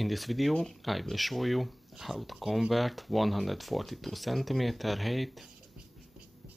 In this video I will show you how to convert 142 cm height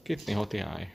kitni hoti hai.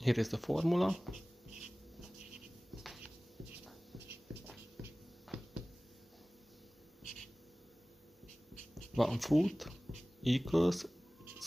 Here is the formula. One foot equals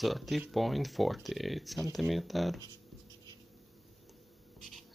30.48 centimeter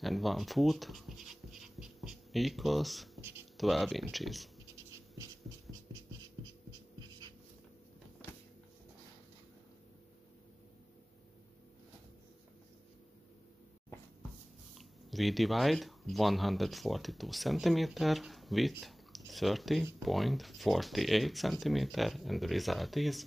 and one foot equals 12 inches. We divide 142 centimeter with 30.48 centimeter and the result is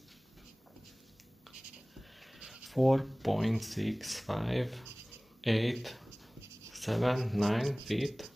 4.65879 feet.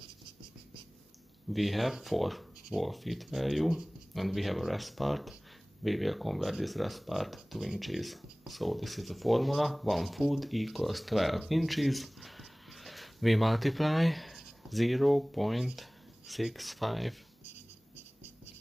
We have 4 wall feet value and we have a rest part. We will convert this rest part to inches. So this is the formula. 1 foot equals 12 inches. We multiply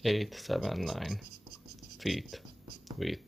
0.65879 feet with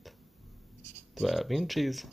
12 inches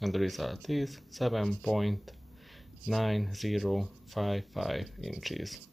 and the result is 7.9055 inches.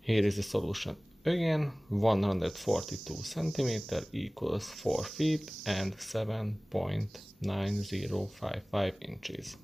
Here is the solution. Again, 142 centimeter equals 4 feet and 7.9055 inches.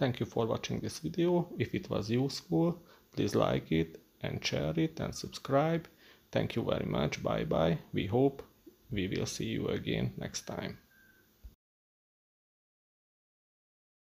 Thank you for watching this video. If it was useful, please like it and share it and subscribe. Thank you very much. Bye bye. We hope we will see you again next time.